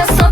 deixa só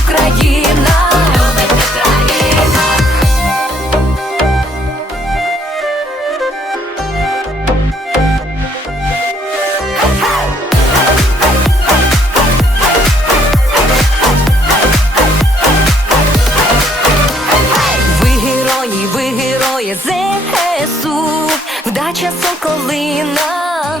долина,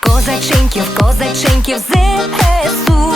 козаченьків, козаченьків ЗСУ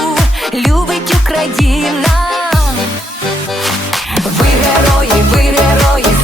любить Україна, ви герої, ви герої.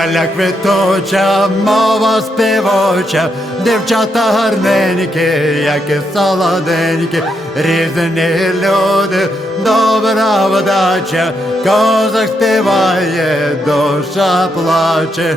Земля квітуча, мова співоча, дівчата гарненькі, як і солоденькі, різні люди, добра вдача, козак співає, душа плаче.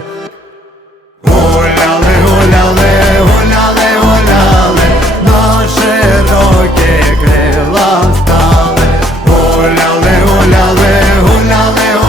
Гуляли, гуляли, гуляли, гуляли, на широкі крила. Гуляли, гуляли, гуляли, гуляли,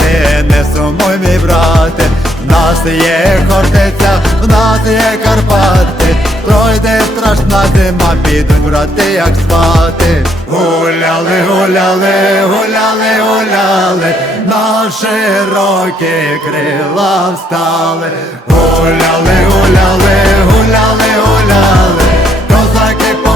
гармати, не сумуй, мій брате, в нас є хортиця, в нас є Карпати, пройде страшна зима, підуть брати, як спати. Гуляли, гуляли, гуляли, гуляли, на широкі крила встали. Гуляли, гуляли, гуляли, гуляли. Козаки по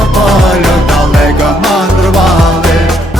полю далеко мандрували,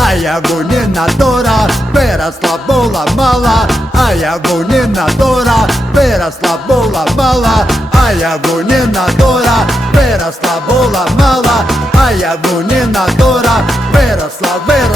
а я буніна дора, виросла була мала, а я буніна дора, виросла була мала, а я буніна дора, виросла була мала, а я буніна дора, виросла, виросла,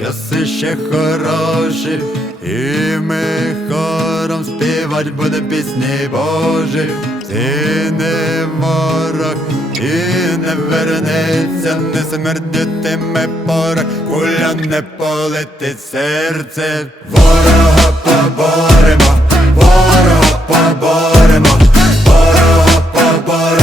Часи ще хороші, і ми хором співать буде пісні Божі, ти не ворог і не вернеться, не смердитиме порох, куля не полетить серце, ворога поборемо, ворога поборемо, ворога поборемо,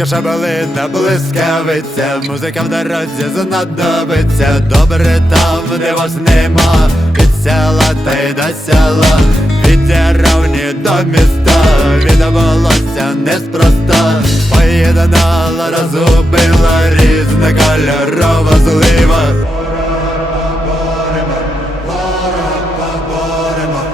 Люлька шабалина, блискавиця, музика в дорозі знадобиться, добре там, де вас нема, від села та й до села, від деревні до міста, відбулося неспроста, поєднала, розгубила різна кольорова злива.